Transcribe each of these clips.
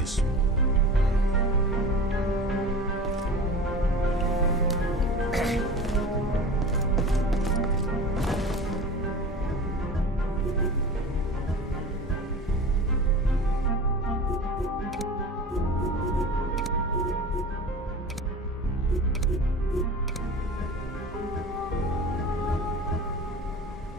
Hernández.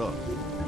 up.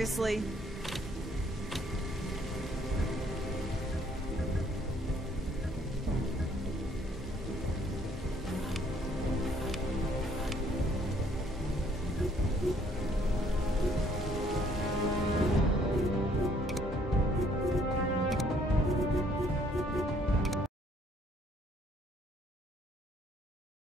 Seriously?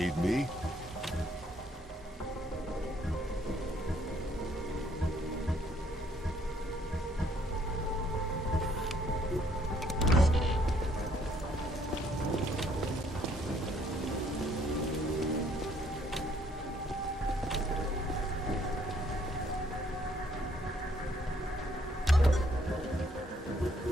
Need me?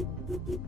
Thank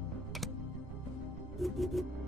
you.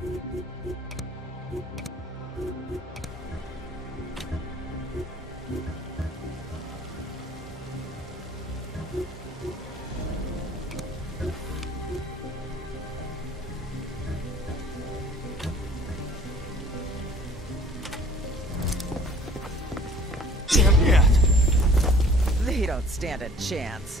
Stand a chance.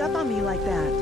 Up on me like that.